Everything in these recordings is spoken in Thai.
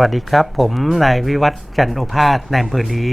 วัสดีครับ ผมนายวิวัฒน์จันโอภาสนายอำเภอลี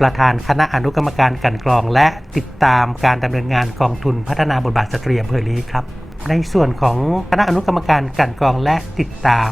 ประธานคณะอนุกรรมการกันกรอง และติดตามการดำเนินงานกองทุนพัฒนาบทบาทสตรีอำเภอลีครับ ในส่วนของคณะอนุกรรมการกันกรองและติดตาม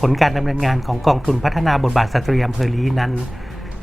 ผลการดำเนินงานของกองทุนพัฒนาบทบาทสตรีอำเภอลีนั้น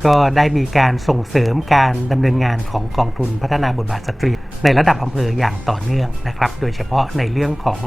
ก็ได้มีการส่งเสริมการดำเนินงานของกองทุนพัฒนาบทบาทสตรี ในระดับอำเภออย่างต่อเนื่องนะครับ โดยเฉพาะในเรื่องของ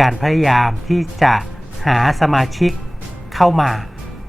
การพยายามที่จะหาสมาชิก เข้ามา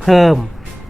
เพิ่ม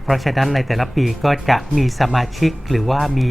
เพราะฉะนั้นในแต่ละปีก็จะมีสมาชิกหรือว่ามี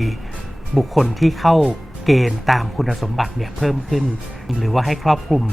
บุคคลที่เข้าเกณฑ์ตามคุณสมบัติเนี่ยเพิ่มขึ้น หรือว่าให้ครอบคลุม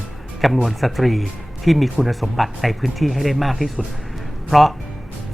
จำนวนสตรีที่มีคุณสมบัติในพื้นที่ให้ได้มากที่สุด เพราะ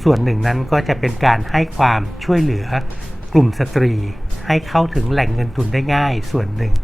ส่วนหนึ่งนั้นก็จะเป็นการให้ความช่วยเหลือกลุ่มสตรี ให้เข้าถึงแหล่งเงินทุนได้ง่าย ส่วนหนึ่ง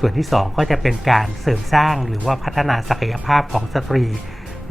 ส่วนที่ 2 ก็จะเป็นการเสริมสร้างหรือว่าพัฒนาศักยภาพของสตรี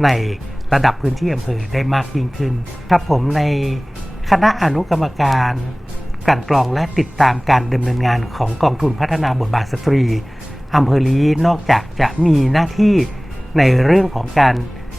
ใน ระดับพื้นที่อำเภอได้มากยิ่งขึ้น ครับผมในคณะอนุกรรมการกลั่นกรองและติดตามการดำเนินงานของกองทุนพัฒนาบทบาทสตรีอำเภอลีนอกจากจะมีหน้าที่ในเรื่องของการ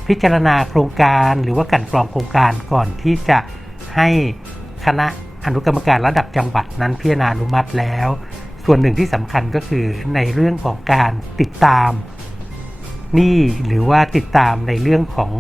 พิจารณาโครงการหรือว่ากลั่นกรองโครงการก่อนที่จะให้คณะอนุกรรมการระดับจังหวัดนั้นพิจารณาอนุมัติแล้ว ส่วนหนึ่งที่สำคัญก็คือในเรื่องของการติดตาม หนี้หรือว่าติดตามในเรื่องของ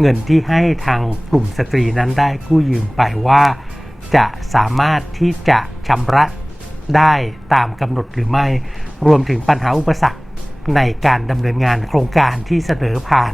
เงินที่ให้ทางกลุ่มสตรีนั้นได้กู้ยืมไปว่า จะสามารถที่จะชำระได้ตามกำหนดหรือไม่ รวมถึงปัญหาอุปสรรคในการดำเนินงานโครงการที่เสนอผ่าน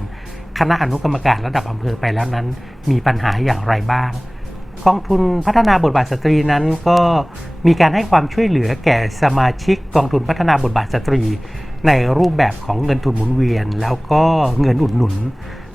คณะอนุกรรมการระดับอำเภอไปแล้วนั้น มีปัญหาอย่างไรบ้าง กองทุนพัฒนาบทบาทสตรีนั้นก็มีการให้ความช่วยเหลือแก่สมาชิกกองทุนพัฒนาบทบาทสตรี ในรูปแบบของเงินทุนหมุนเวียน แล้วก็เงินอุดหนุน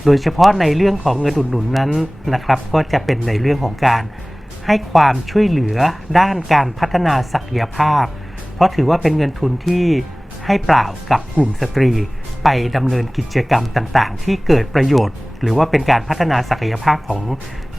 โดยเฉพาะในเรื่องของเงินอุดหนุนนั้นนะครับ ก็จะเป็นในเรื่องของการให้ความช่วยเหลือด้านการพัฒนาศักยภาพ เพราะถือว่าเป็นเงินทุนที่ให้เปล่ากับกลุ่มสตรี ไปดำเนินกิจกรรมต่างๆ ที่เกิดประโยชน์ หรือว่าเป็นการพัฒนาศักยภาพของ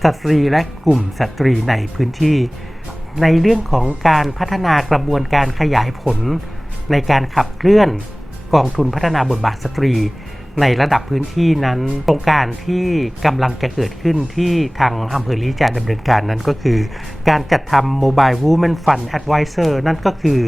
สตรีและกลุ่มสตรีในพื้นที่ ในเรื่องของการพัฒนากระบวนการขยายผล ในการขับเคลื่อนกองทุนพัฒนาบทบาทสตรี ในระดับพื้นที่นั้นโครงการที่กำลังจะเกิดขึ้นที่ทางอำเภอลีจะดำเนินการนั้นก็คือ การจัดทำ Mobile Women Fund Advisor นั่นก็คือ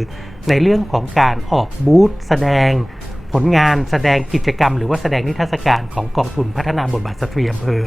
ในเรื่องของการออกบูธแสดง ผลงานแสดงกิจกรรม หรือว่าแสดงนิทรรศการของกองทุนพัฒนาบทบาทสตรีอำเภอ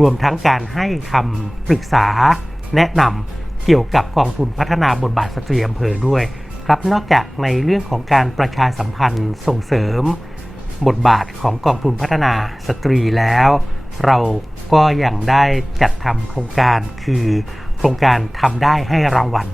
รวมทั้งการให้คำปรึกษาแนะนำเกี่ยวกับกองทุนพัฒนาบทบาทสตรีอำเภอด้วย ครับนอกจากในเรื่องของการประชาสัมพันธ์ส่งเสริม บทบาทของกองทุนพัฒนาสตรีแล้ว เราก็ยังได้จัดทำโครงการคือโครงการทำได้ให้รางวัล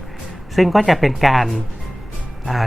ซึ่งก็จะเป็นการ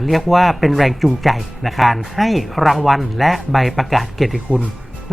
เรียกว่าเป็นแรงจูงใจในการให้รางวัลและใบประกาศเกียรติคุณ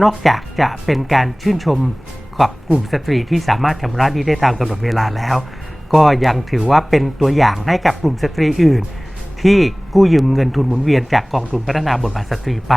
นอกจากจะเป็นการชื่นชมกับกลุ่มสตรีที่สามารถชำระหนี้ได้ตามกำหนดเวลาแล้ว ก็ยังถือว่าเป็นตัวอย่างให้กับกลุ่มสตรีอื่น ที่กู้ยืมเงินทุนหมุนเวียนจากกองทุนพัฒนาบทบาทสตรีไป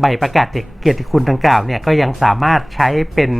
ใบประกาศเกียรติคุณดังกล่าวเนี่ยก็ยังสามารถใช้เป็น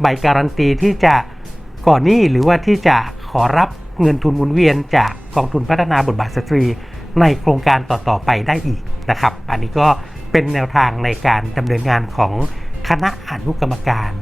ใบการันตีที่จะก่อนหนี้หรือว่าที่จะขอรับเงินทุนหมุนเวียนจากกองทุนพัฒนาบทบาทสตรี ในโครงการต่อๆไปได้อีกนะครับ อันนี้ก็เป็นแนวทางในการดำเนินงานของคณะอนุกรรมการ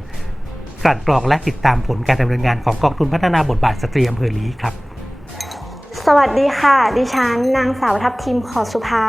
กลั่นกรองและติดตามผลการดำเนินงานของกองทุนพัฒนาบทบาทสตรีอำเภอลีครับ สวัสดีค่ะ ดิฉันนางสาวทัพทิมขอสุภา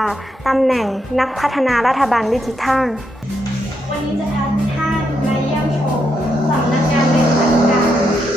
ตำแหน่งนักพัฒนารัฐบาลดิจิทัล วันนี้จะพาทุกท่านมาเยี่ยมชมสำนักงานเลขาธิการ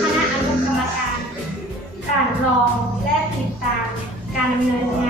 คณะอนุกรรมการกลั่นกรองและติดตามการดำเนินง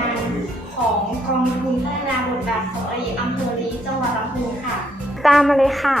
าน ของกองทุนพัฒนาบทบาทสตรีอำเภอลีจังหวัดลำพูนค่ะ ตามมาเลยค่ะ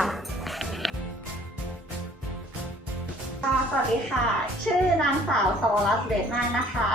ค่ะ สวัสดีค่ะ ชื่อนางสาวสวรัตน์เดชมากนะคะ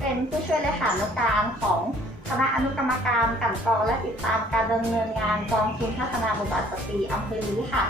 เป็นผู้ช่วยเลขานุการของคณะอนุกรรมการกลันกรองและติดตามการดำเนินงานกองทุนพัฒนาบทบาทสตรีอำเภอลีค่ะ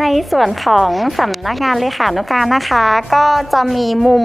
ในส่วนของสำนักงานเลขานุการนะคะ ก็จะมีมุม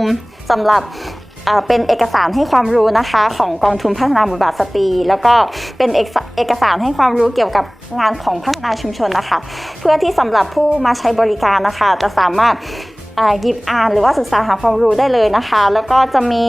สำหรับ เป็นเอกสารให้ความรู้นะคะของกองทุนพัฒนาบทบาทสตรี แล้วก็เป็นเอกสเอกสารให้ความรู้เกี่ยวกับงานของพัฒนาชุมชนนะคะ เพื่อที่สำหรับผู้มาใช้บริการนะคะ จะสามารถอ่าหยิบอ่านหรือว่าศึกษาหาความรู้ได้เลยนะคะ แล้วก็จะมี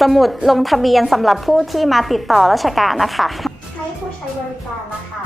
สมุดลงทะเบียนสำหรับผู้ที่มาติดต่อราชการนะคะ ให้ผู้ใช้บริการนะคะ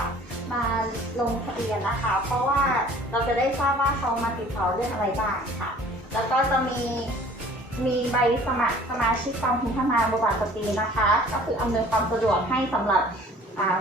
มาลงทะเบียนนะคะ เพราะว่าเราจะได้ทราบว่าเขามาติดต่อเรื่องอะไรบ้างค่ะ แล้วก็จะมี มีใบสมัครสมาชิกกองทุนพัฒนาบทบาทสตรีนะคะ ก็คืออำนวยความสะดวกให้สำหรับ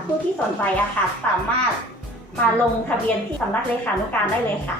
ผู้ที่สนใจอะค่ะสามารถมาลงทะเบียนที่สำนักเลขานุการได้เลยค่ะ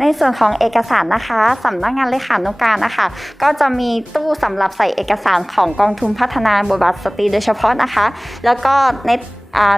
ในส่วนของเอกสารนะคะสำนักงานเลขานุการนะคะ ก็จะมีตู้สำหรับใส่เอกสารของกองทุนพัฒนาบทบาทสตรีโดยเฉพาะนะคะ แล้วก็ใน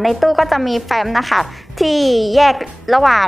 ในตู้ก็จะมีแฟ้มนะคะ ที่แยกระหว่าง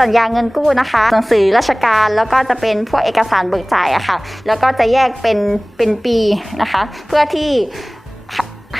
สัญญาเงินกู้นะคะ หนังสือราชการแล้วก็จะเป็นพวกเอกสารเบิกจ่ายอะค่ะ แล้วก็จะแยกเป็นเป็นปีนะคะ เพื่อที่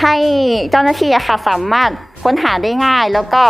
ให้เจ้าหน้าที่อะค่ะสามารถค้นหาได้ง่ายแล้วก็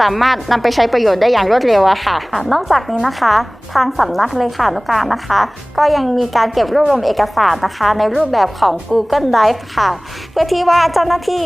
สามารถนำไปใช้ประโยชน์ได้อย่างรวดเร็วอะค่ะ นอกจากนี้นะคะ ทางสำนักเลขานุการนะคะ ก็ยังมีการเก็บรวบรวมเอกสารนะคะ ในรูปแบบของ Google Drive ค่ะ เพื่อที่ว่าเจ้าหน้าที่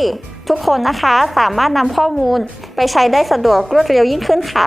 ทุกคนนะคะ สามารถนำข้อมูลไปใช้ได้สะดวกรวดเร็วยิ่งขึ้นค่ะ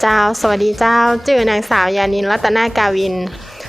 เจ้า สวัสดีเจ้า ชื่อนางสาวยานินรัตนากาวิน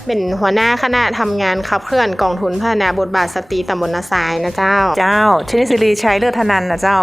เป็นหัวหน้าคณะทำงานขับเคลื่อนกองทุนพัฒนาบทบาทสตรีตำบลนาทรายนะเจ้า เจ้าชนิสิริชัยเลิศธนันนะเจ้า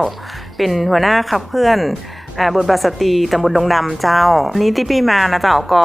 เป็นหัวหน้าขับเคลื่อนบทบาทสตรีตำบลดงดำเจ้า นี้ที่พี่มานะเจ้าก็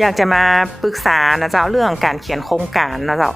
อยากจะมาปรึกษานะเจ้าเรื่องการเขียนโครงการนะเจ้า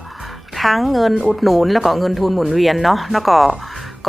ทั้งเงินอุดหนุนแล้วก็เงินทุนหมุนเวียนเนาะแล้วก็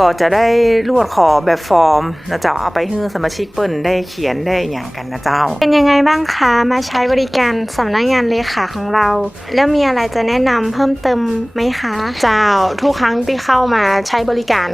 ก็จะได้รวดขอแบบฟอร์มนะเจ้าเอาไปให้สมาชิกเปิ้นได้เขียนได้อย่างกันนะเจ้า เป็นยังไงบ้างคะมาใช้บริการสำนักงานเลขาของเรา แล้วมีอะไรจะแนะนำเพิ่มเติมไหมคะ เจ้าทุกครั้งที่เข้ามาใช้บริการ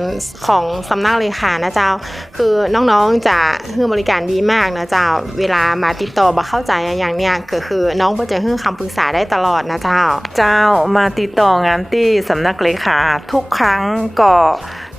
ของสำนักเลขานะเจ้า คือน้องๆจะให้บริการดีมากนะเจ้า เวลามาติดต่อบ่เข้าใจอย่างเนี้ยก็คือน้องก็จะให้คำปรึกษาได้ตลอดนะเจ้า เจ้ามาติดต่องานที่สำนักเลขาทุกครั้งก็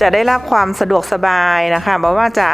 จะได้รับความสะดวกสบายนะคะบอกว่าจะ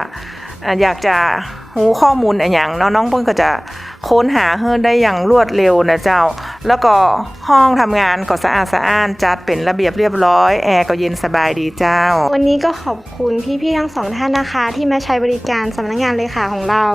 อยากจะรู้ข้อมูลอย่างเนาะน้องเปิ้ลก็จะค้นหาเฮ้ได้อย่างรวดเร็วนะเจ้า แล้วก็ห้องทำงานก็สะอาดสะอ้านจัดเป็นระเบียบเรียบร้อยแอร์ก็เย็นสบายดีเจ้า วันนี้ก็ขอบคุณพี่ๆทั้งสองท่านนะคะ ที่มาใช้บริการสำนักงานเลขาของเรา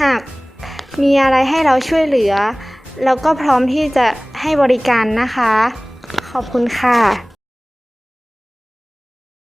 หากมีอะไรให้เราช่วยเหลือ เราก็พร้อมที่จะให้บริการนะคะ ขอบคุณค่ะ